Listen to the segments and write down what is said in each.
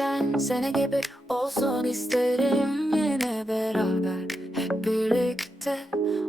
geçen sene gibi olsun isterim. Yine beraber hep birlikte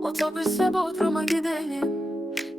Otobüse Bodrum'a gidelim.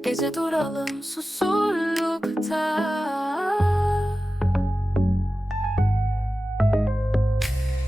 Gece duralım susurlukta.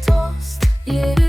Tost yeri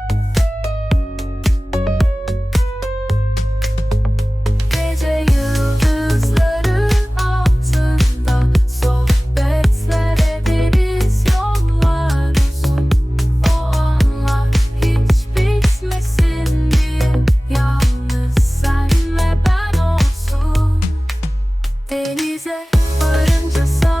But I'm just some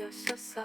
yaşasa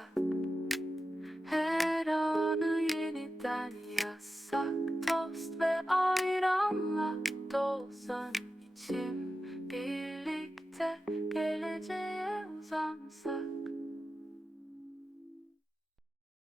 Her anı yeniden yazsak Tost ve ayranla dolsun içim Birlikte geleceğe uzansak.